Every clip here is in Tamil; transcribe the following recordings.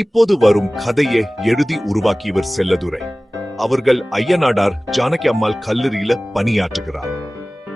இப்போது வரும் கதையை எழுதி உருவாக்கியவர் செல்லதுரை. அவர்கள் ஐயனாடார் ஜானகி அம்மாள் கல்லூரியில பணியாற்றுகிறார்.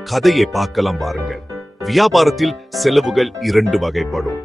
கதையை பார்க்கலாம் பாருங்கள் வியாபாரத்தில் செலவுகள் இரண்டு வகைப்படும்.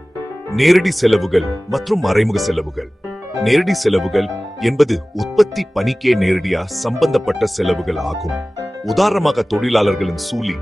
நேரடி செலவுகள் மற்றும் மறைமுக செலவுகள். நேரடி செலவுகள் என்பது உற்பத்தி பணிக்கே நேரடியா சம்பந்தப்பட்ட செலவுகள் ஆகும். உதாரணமாக தொழிலாளர்களின் சூழி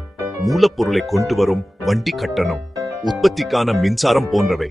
மூலப்பொருளை கொண்டு வரும் வண்டி கட்டணம் உற்பத்திக்கான மின்சாரம் போன்றவை.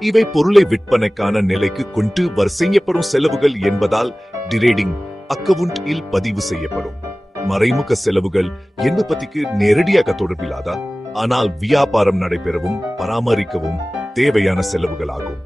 இவை பொருளை விற்பனைக்கான நிலைக்கு கொண்டு வர் செய்யப்படும் செலவுகள் என்பதால் டிரேடிங் அக்கவுண்ட் இல் பதிவு செய்யப்படும். மறைமுக செலவுகள் என்பதற்கு நேரடியாக தொடர்பில்லாதா? ஆனால் வியாபாரம் நடைபெறவும் பராமரிக்கவும் தேவையான செலவுகளாகும்.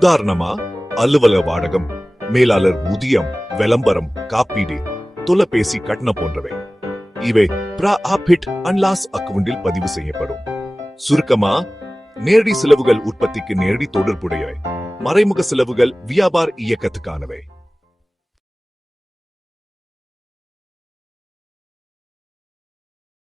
உதாரணமா அலுவலக வாடகம் மேலாளர் ஊதியம் விளம்பரம் காப்பீடு தொலைபேசி கட்டணம் போன்றவை. இவை ப்ராஃபிட் அண்ட் லாஸ் அக்கவுண்டில் பதிவு செய்யப்படும். சுருக்கமா நேரடி செலவுகள் உற்பத்திக்கு நேரடி தொடர்புடையவை. மறைமுக செலவுகள் வியாபார இயக்கத்துக்கானவை.